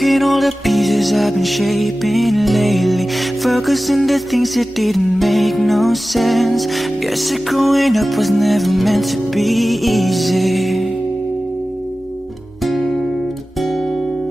Broken all the pieces I've been shaping lately. Focusing the things that didn't make no sense. Guess that growing up was never meant to be easy.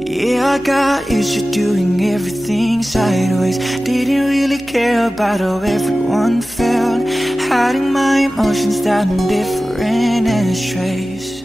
Yeah, I got used to doing everything sideways. Didn't really care about how everyone felt. Hiding my emotions down in different ashtrays.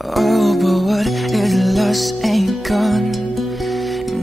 Oh, but what is lost ain't gone.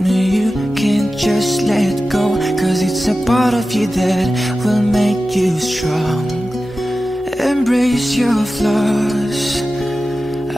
No, you can't just let go Cause it's a part of you that will make you strong. Embrace your flaws.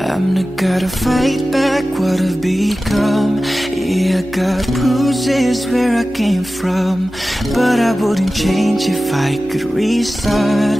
I'm not gonna fight back what I've become. Yeah, I got bruises where I came from. But I wouldn't change if I could restart.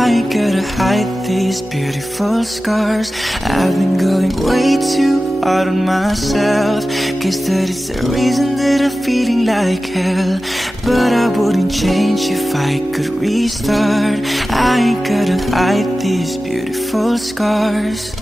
I ain't gotta hide these beautiful scars. I've been going way too hard on myself. Guess that is the reason that I'm feeling like hell. But I wouldn't change if I could restart. I ain't gonna hide these beautiful scars.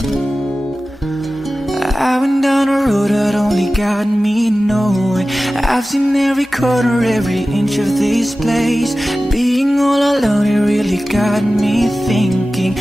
I went down a road that only got me nowhere I've seen every corner, every inch of this place. Being all alone, it really got me thinking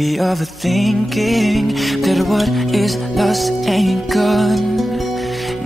Maybe overthinking That what is lost ain't gone.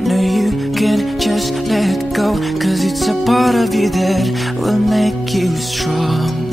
No, you can't just let go Cause it's a part of you that will make you strong.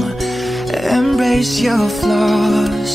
Embrace your flaws.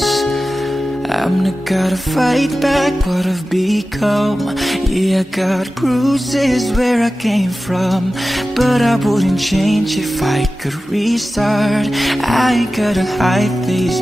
I'm not gonna fight back what I've become. Yeah, I got bruises where I came from But I wouldn't change if I could restart. I ain't gotta hide these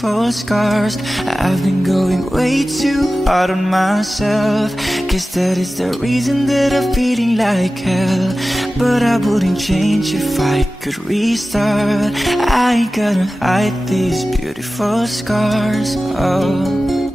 beautiful scars. I've been going way too hard on myself. Guess that is the reason that I'm feeling like hell. But I wouldn't change if I could restart. I ain't gotta hide these beautiful scars. Oh,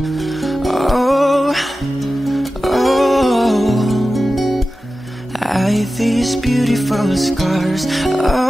oh, oh. Hide these beautiful scars. Oh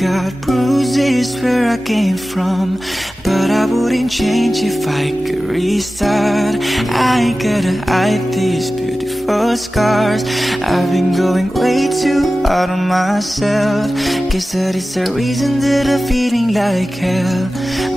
got bruises where I came from But I wouldn't change if I could restart. I ain't gotta hide these beautiful scars. I've been going way too hard on myself. Guess that is the reason that I'm feeling like hell.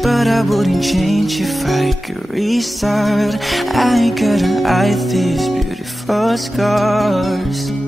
But I wouldn't change if I could restart. I ain't gotta hide these beautiful scars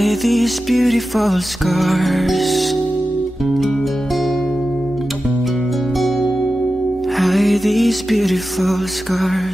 Hide these beautiful scars. Hide these beautiful scars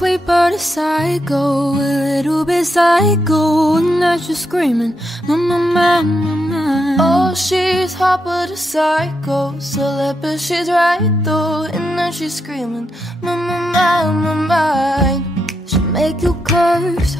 sweet but a psycho, a little bit psycho, and now she's screaming, Mama, mama, mama. Oh, she's hot but a psycho, celeb but she's right though, and now she's screaming, Mama, mama, mine. She'll make you curse,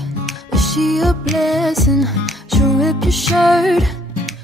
is she a blessing? She'll rip your shirt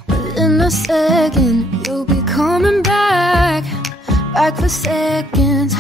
within a second. You'll be coming back, back for seconds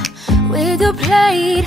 with your plate.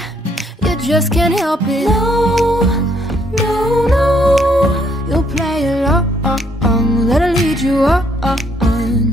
Just can't help it. No, no, no. You'll play along, let her lead you on.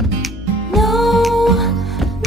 No,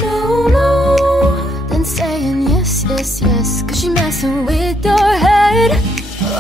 no, no. Then saying yes, yes, yes. Cause she messing with your head.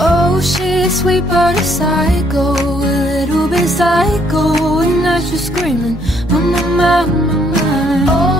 Oh, she's sweet but a psycho, a little bit psycho, and now she's screaming. Oh,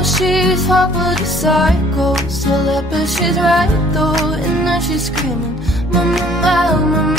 she's hot but a psycho, celeb but she's right though, and now she's screaming, Mama, mama, mama.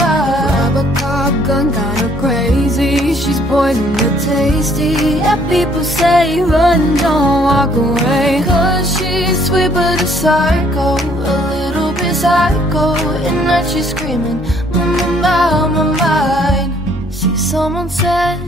Grab a cop gun, got her crazy. She's poison but tasty. Yeah, people say run, don't walk away. Cause she's sweet but a psycho, a little bit psycho, and now she's screaming, Mama, mama, mine. See, someone said,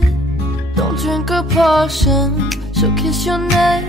don't drink a potion, she'll kiss your neck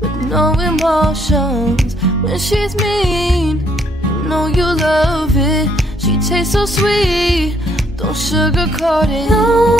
with no emotions. When she's mean, you know you love it. She tastes so sweet, don't sugarcoat it. No,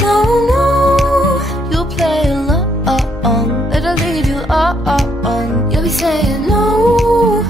no, no. You'll play along, let her lead you on. You'll be saying no,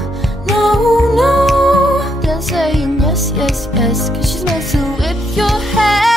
no, no. Then saying yes, yes, yes, cause she's messing with your head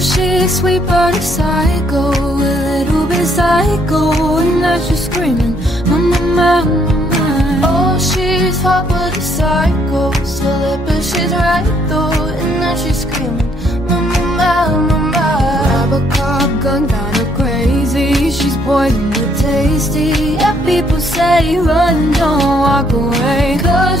she's sweet but a psycho, a little bit psycho, and now she's screaming, mama, mama, mama. Oh, she's hot but a psycho, still but she's right though, and now she's screaming, mama, mama, A Robocop gun down her crazy, she's poison but tasty. Yeah, people say run, don't walk away, cause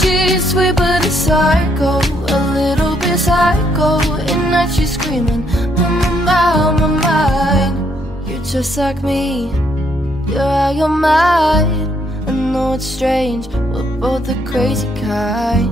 she's sweet but a psycho. A little bit psycho And she's screaming my, my, my mind You're just like me. You're out your mind. I know it's strange. We're both the crazy kind.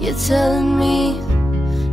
You're telling me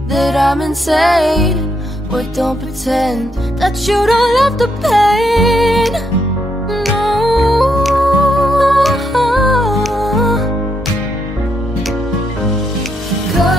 That I'm insane. Boy, don't pretend That you don't love the pain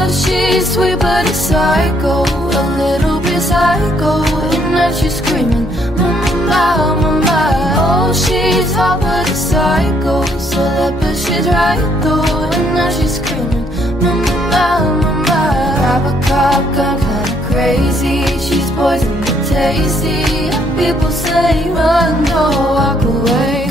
Cause she's sweet but a psycho A little bit psycho. And now she's screaming Mama, mama, mama Oh, she's hot but a psycho So that but she's right though. And now she's screaming Mama, mama, mama Robocop gun kinda crazy She's poison tasty. People say run, don't walk away.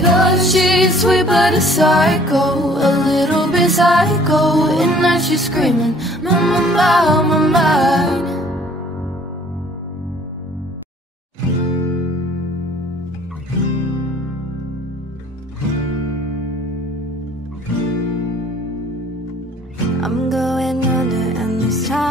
Cause she's sweet but a psycho A little bit psycho. And now she's screaming Mama, mama, mama. I'm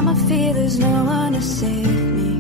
I feel there's no one to save me.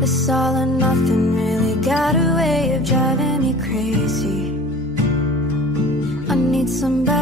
This all or nothing really got a way of driving me crazy. I need somebody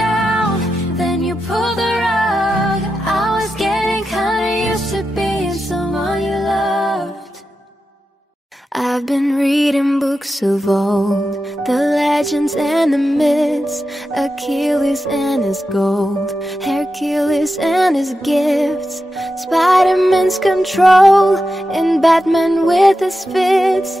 gold, Hercules and his gifts, Spider-Man's control, and Batman with his fits.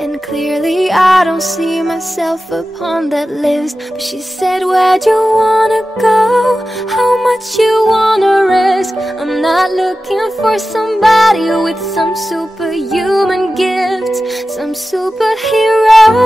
And clearly I don't see myself upon that list. But she said, where'd you wanna go? How much you wanna risk? I'm not looking for somebody with some superhuman gifts Some superhero,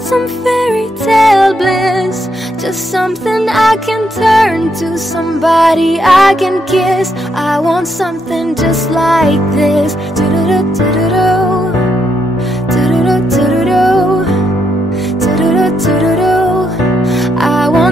some fairy tale bliss. Just something I can turn to, somebody I can kiss. I want something just like this. Do-do-do-do-do-do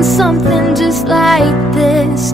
something just like this.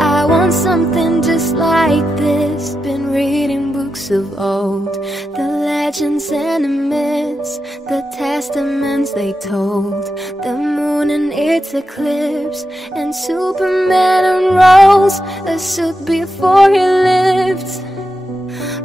I want something just like this. Been reading books of old, the legends and the myths, the testaments they told, the moon and its eclipse, and Superman unrolls a suit before he lifts.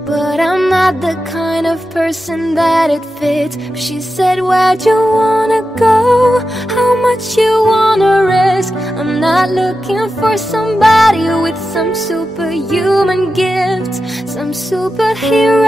But I'm not the kind of person that it fits. She said, Where'd you wanna go? How much you wanna risk? I'm not looking for somebody with some superhuman gift, some superhero,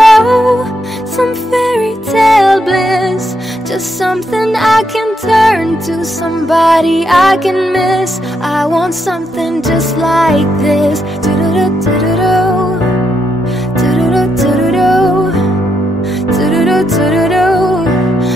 some fairy tale bliss. Just something I can turn to, somebody I can miss. I want something just like this. Do-do-do-do-do-do.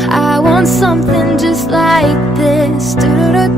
I want something just like this. I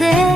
you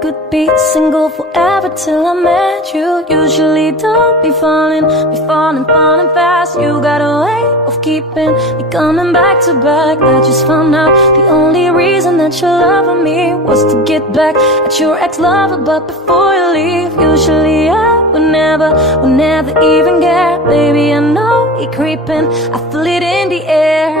falling, be falling, falling fast. You got a way of keeping me coming back to back. I just found out the only reason that you're loving me was to get back at your ex-lover. But before you leave, usually I would never, would never even care. Baby, I know you're creeping, I feel it in the air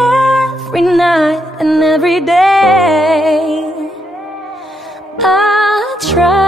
every night and every day. I try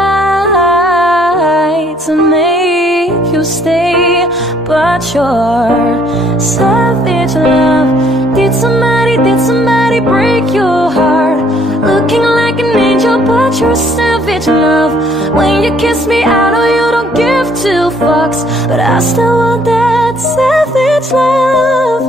stay, but your savage love Did somebody, did somebody break your heart? Looking like an angel but you're savage love. When you kiss me I know you don't give two fucks But I still want that savage love.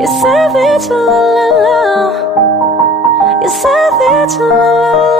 Your savage love Your savage love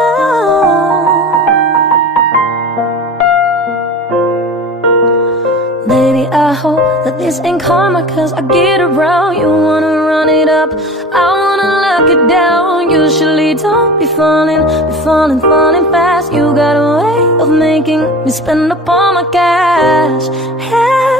this ain't karma Cause I get around. You wanna run it up. I wanna lock it down. Usually don't be falling Be falling, falling fast. You got a way of making me spend up all my cash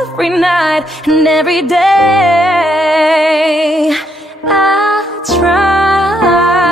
Every night and every day. I try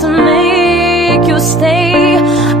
to make you stay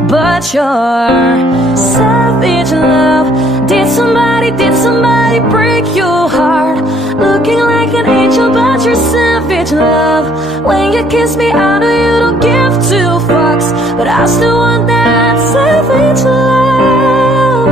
But you're savage love Did somebody, did somebody break your heart? Looking like an angel but you're savage love. When you kiss me I know you don't give two fucks But I still want that savage love.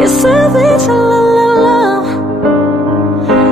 Your savage love.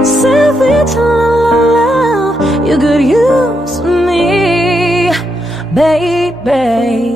Savage love. You could use me, baby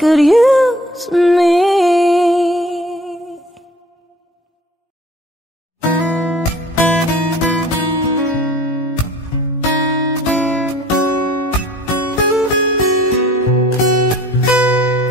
could use me.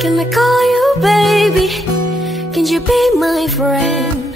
Can I call you baby? Can you be my friend?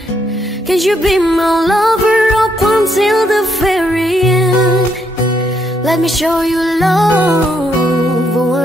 Can you be my lover up until the very end? Let me show you love,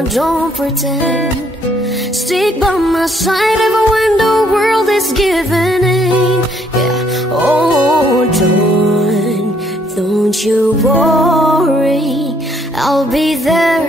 don't pretend. Stick by my side even when the world is giving in Yeah, oh don't, don't you worry. I'll be there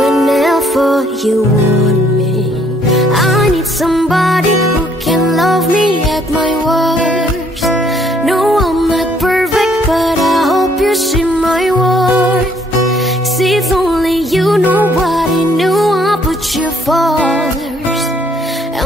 whenever you want me. I need somebody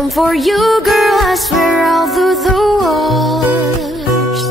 And for you, girl, I swear I'll do the worst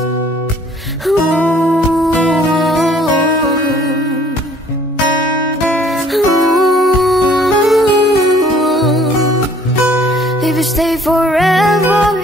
If you stay forever,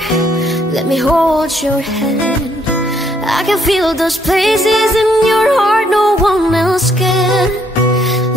let me hold your hand. I can feel those places in your heart no one else can.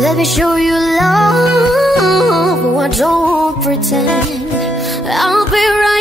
Let me show you love, I don't pretend.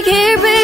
Be right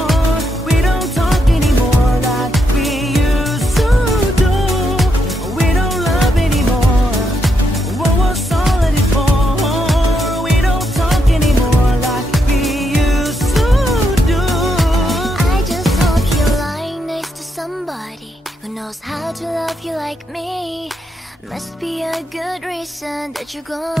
you're gone.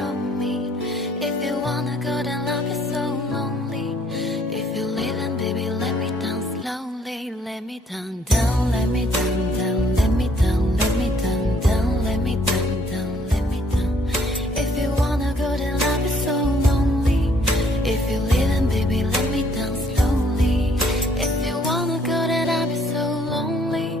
baby let me down slowly. If you wanna go i be so lonely.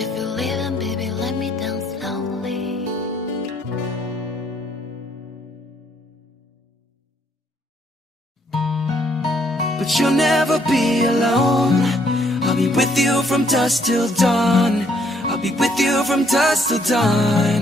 If you're baby let me down slowly. But you'll never be alone. I'll be with you from dusk till dawn. I'll be with you from dusk till dawn.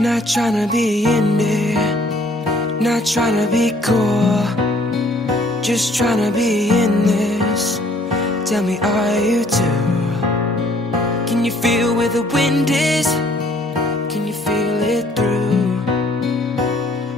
Not trying to be in Not trying to be cool. Just trying to be in this. Tell me, are you too? Can you feel where the wind is? Can you feel it through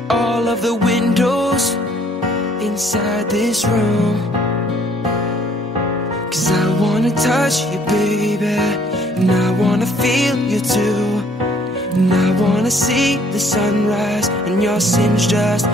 all of the windows inside this room? Cause I wanna touch you, baby, and I wanna feel you too. And I wanna see the sunrise and your sins just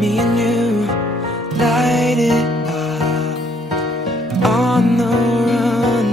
me and you. Light it up on the run.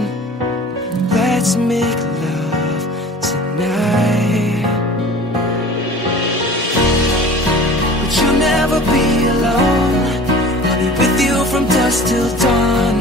Let's make love tonight. But you'll never be alone. I'll be with you from dusk till dawn.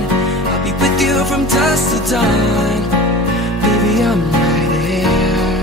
I'll be with you from dusk till dawn. Baby, I'm right here.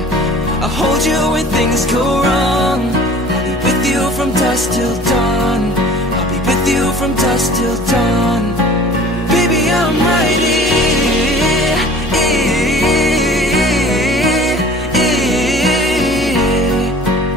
I'll hold you when things go wrong. I'll be with you from dusk till dawn. From dusk till dawn. Baby, I'm here.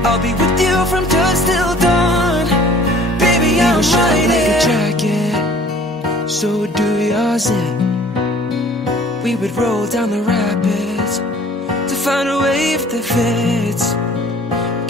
I'll be with you from dusk till dawn. Baby, I'm right like a jacket. So do yours. It. We would roll down the rapids to find a wave that fits.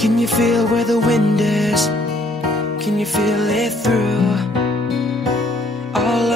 Can you feel where the wind is? Can you feel it through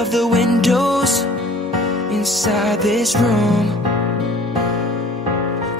of the windows inside this room?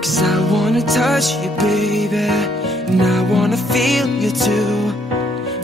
Cause I wanna touch you, baby, and I wanna feel you too.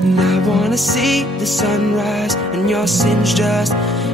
And I wanna see the sunrise and your sins just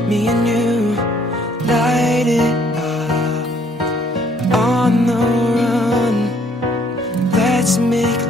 me and you. Light it up on the run. Let's make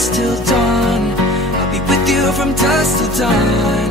dusk till dawn. I'll be with you from dusk till dawn.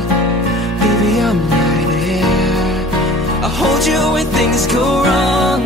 Baby, I'm right here. I'll hold you when things go wrong.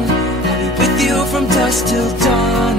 I'll be with you from dusk till dawn.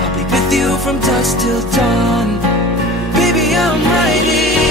I'll be with you from dusk till dawn. Baby, I'm right here.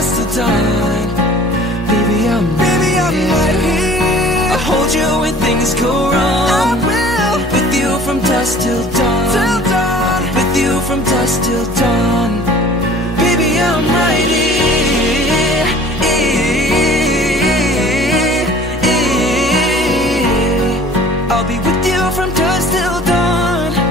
Dawn. Baby, I'm Baby, I'm right here. I'll hold you when things go wrong. I will. With you from dusk till dawn. Till dawn. With you from dusk till dawn. Baby, I'm right here.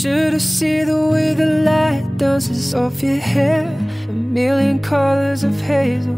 Should have seen the way the light dances off your hair. A million colors of hazel,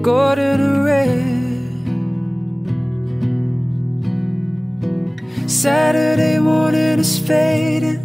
golden and red. Saturday morning is fading.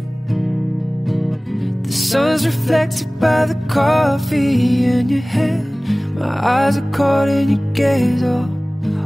The sun's reflected by the coffee in your hand. My eyes are caught in your gaze all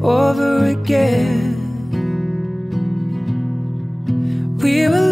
over again. We were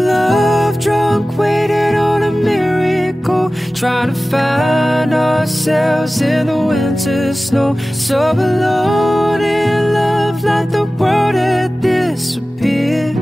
love drunk, waiting on a miracle, trying to find ourselves in the winter snow. So alone in love, like the world had disappeared.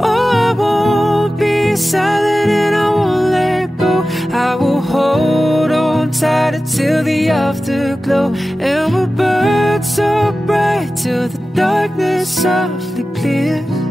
Oh, I won't be silent and I won't let go. I will hold on tight until the afterglow. And we'll burn so bright till the darkness softly clears.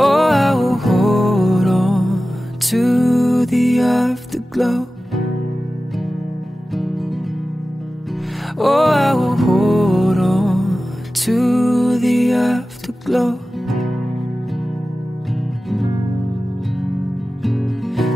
Oh, I will hold on to the afterglow. Oh, I will hold on to the afterglow.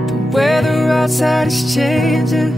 The weather outside is changing.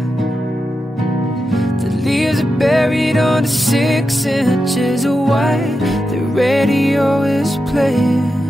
The leaves are buried under six inches of white. The radio is playing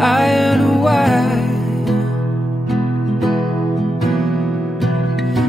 Iron and Wine.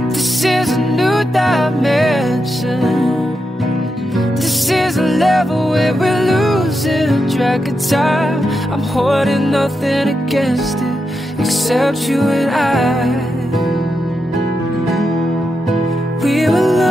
This is a new dimension. This is a level where we're losing track of time. I'm holding nothing against it except you and I. We were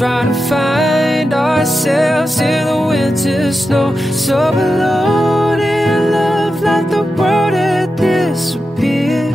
trying to find ourselves in the winter snow. So alone in love, like the world had disappeared.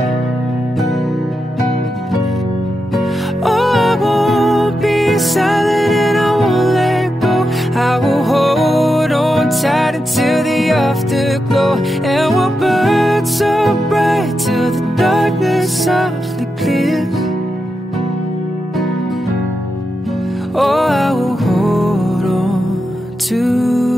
Oh, I won't be silent and I won't let go. I will hold on tight until the afterglow. And we'll burn so bright till the darkness softly clears.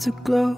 Afterglow.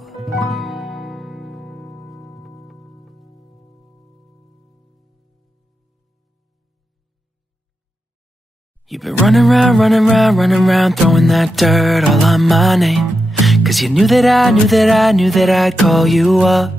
You've been running around, running around, running around, throwing that dirt all on my name. Cause you knew that I knew that I knew that I'd call you up.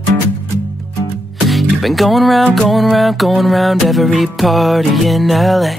You've been going around, going around, going around every party in LA.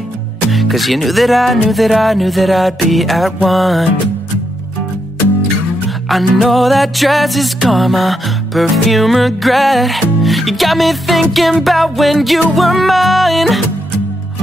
Cause you knew that I knew that I knew that I'd be at one. I know that dress is karma, perfume regret. You got me thinking about when you were mine.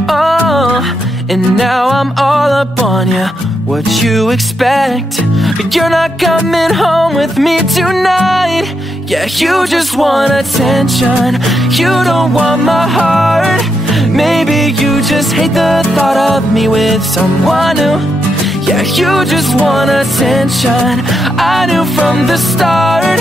Oh, And now I'm all up on you. What you expect? But you're not coming home with me tonight. Yeah, you just want attention. You don't want my heart. Maybe you just hate the thought of me with someone new. Yeah, you just want attention. I knew from the start.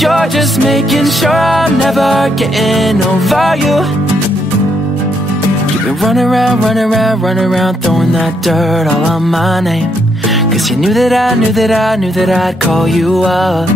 You're just making sure I'm never getting over you. You've been running around, running around, running around, throwing that dirt all on my name. Cause you knew that I knew that I knew that I'd call you up.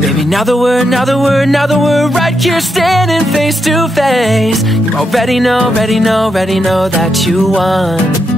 Baby, now that we're, now that we're, now that we're right here standing face to face, you already know, already know, already know that you won.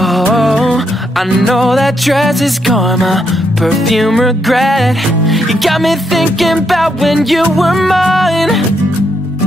Oh, I know that dress is karma, perfume regret. You got me thinking about when you were mine.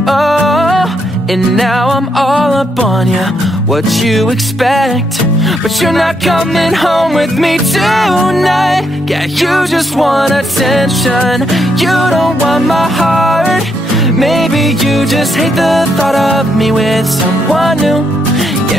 Oh, and now I'm all up on you. What you expect? But you're not coming home with me tonight. Yeah, you just want attention. You don't want my heart. Maybe you just hate the thought of me with someone new.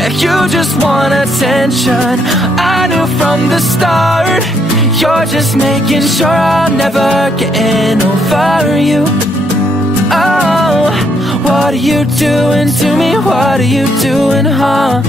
Yeah, you just want attention. I knew from the start. You're just making sure I'm never getting over you. Oh, what are you doing to me? What are you doing, huh?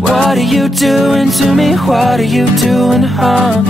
What are you doing to me? What are you doing, huh?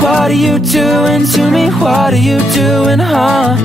What are you doing to me? What are you doing, huh?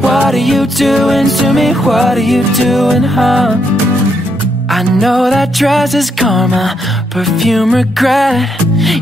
What are you doing to me? What are you doing, huh? I know that dress is karma, perfume regret.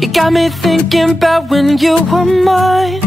You got me thinking about when you were mine.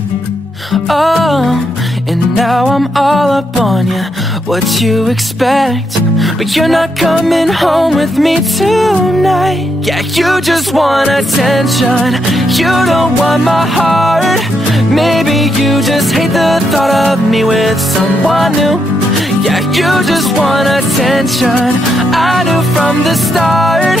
Oh, and now I'm all up on you. What you expect? But you're not coming home with me tonight. Yeah, you just want attention. You don't want my heart. Maybe you just hate the thought of me with someone new. Yeah, you just want attention. I knew from the start.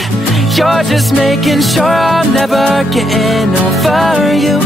You're just making sure I'm never getting over you.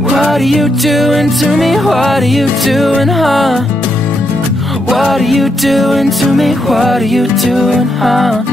What are you doing to me? What are you doing, huh? What are you doing to me? What are you doing, huh?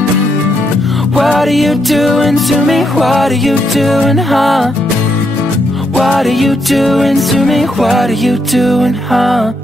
What are you doing to me? What are you doing, huh? What are you doing to me? What are you doing, huh?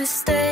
Beautiful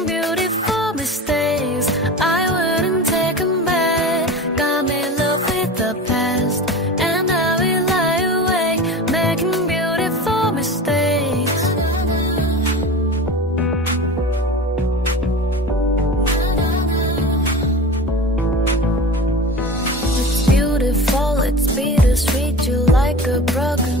like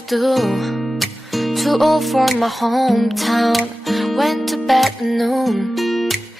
to do Too old for my hometown. Went to bed at noon.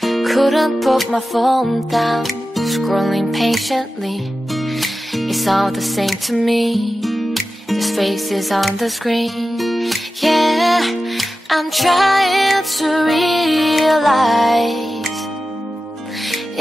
Couldn't put my phone down. Scrolling patiently. It's all the same to me. Just faces on the screen. Yeah, I'm trying to realize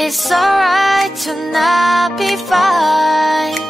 It's alright to not be fine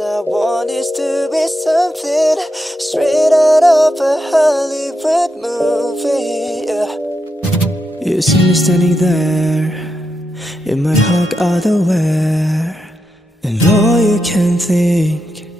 I want is to be something straight out of a Hollywood movie. Yeah. You see me standing there in my hug outerwear, and all you can think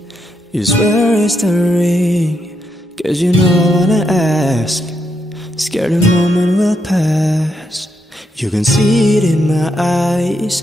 is where is the ring? Cause you know I wanna ask, scared the moment will pass. You can see it in my eyes,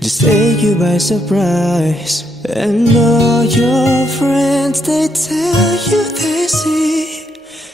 just take you by surprise. And all your friends, they tell you they see.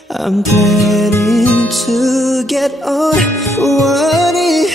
I'm planning to get on one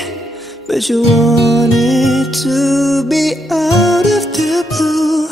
But you want it to be out of the blue.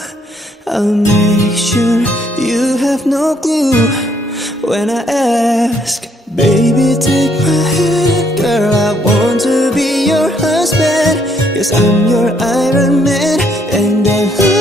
I'll make sure you have no clue When I ask Baby take my hand Girl I want to be your husband. Cause I'm your Iron Man And I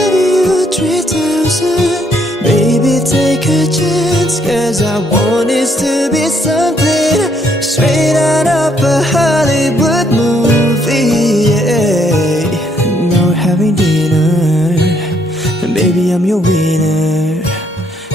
this to be something Straight out of a Hollywood movie yeah. Now we're having dinner. And baby I'm your winner.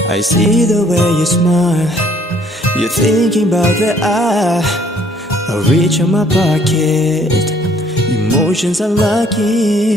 I see the way you smile. You're thinking about the eye. I reach on my pocket. Emotions are lucky.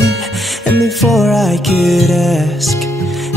And before I could ask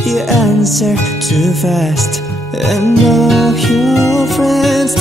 You answer too fast And all your friends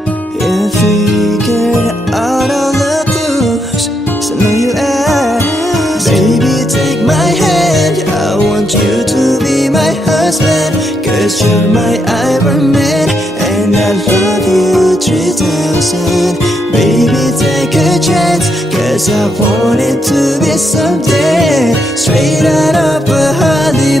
2000 Baby take a chance Cause I want it to be something Straight out of a Hollywood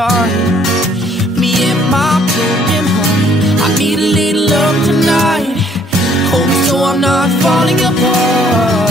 started. Me and my broken heart. I need a little love tonight. Hope so I'm not falling apart.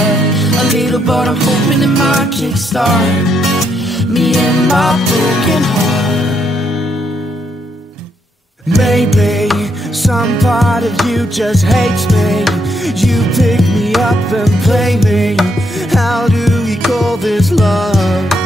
A little, but I'm hoping it might kickstart. Me and my broken heart. Maybe some part of you just hates me. You pick me up and play me. How do we call this love?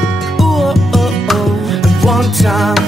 time.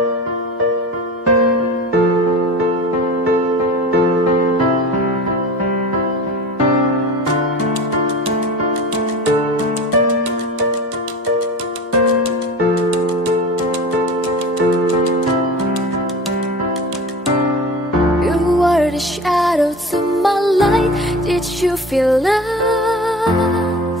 A shadow to my light Did you feel love?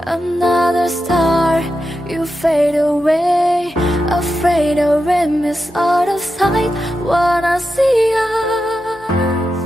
Another star, you fade away Afraid I'll miss out of sight Wanna see us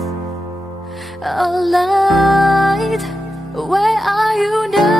Alight, where are you now?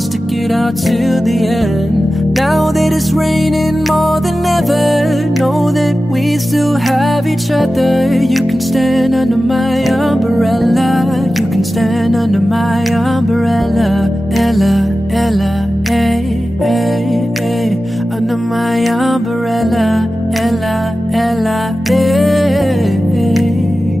It out to the end. Now that it's raining more than ever, know that we still have each other. You can stand under my umbrella. You can stand under my umbrella. Ella, Ella, hey, hey, hey. Under my umbrella. Ella, Ella, hey, hey.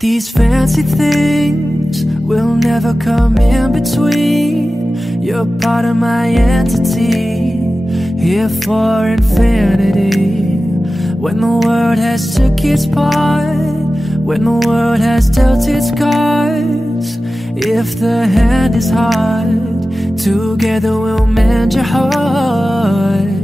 These fancy things will never come in between. You're part of my entity, here for infinity. When the world has took its part, when the world has dealt its cards, if the hand is hard, together we'll mend your heart.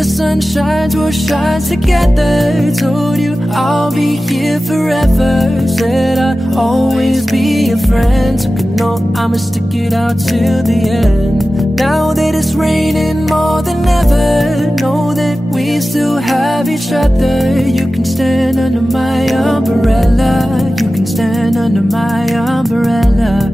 The sun shines, we'll shine together. Told you I'll be here forever. Said I'd always be a friend. So could know I'ma stick it out till the end. Now that it's raining more than ever, know that we still have each other. You can stand under my umbrella. You can stand under my umbrella.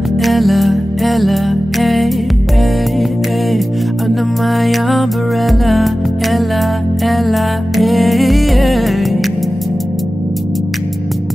Ella, Ella, hey, hey, hey. Under my umbrella. Ella, Ella, hey, hey.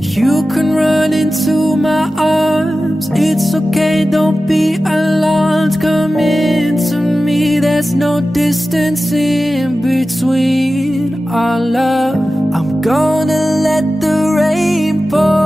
You can run into my arms. It's okay, don't be alarmed. Come into me, there's no distance in between our love. I'm gonna let the rain pour.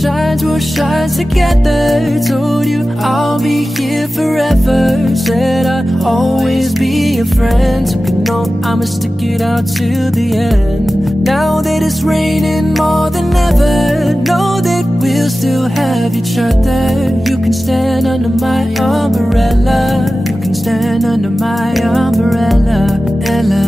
Shines, we'll shine together. Told you I'll be here forever. Said I'd always be a friend. Could know I'ma stick it out to the end. Now that it's raining more than ever, know that we'll still have each other. You can stand under my umbrella. You can stand under my umbrella. Ella,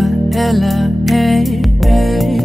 Ella, hey, hey.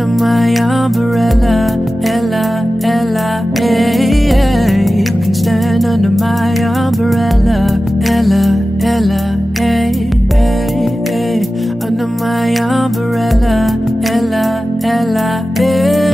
Under my umbrella. Ella, Ella, hey, hey. You can stand under my umbrella. Ella, Ella, hey, hey, hey. Under my umbrella. Ella, Ella, hey,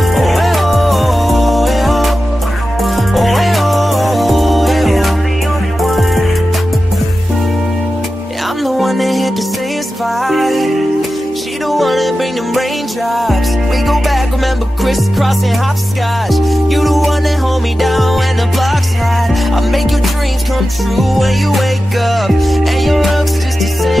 crisscrossing hopscotch. You the one that hold me down when the block's hot. I make your dreams come true when you wake up. And your looks just the same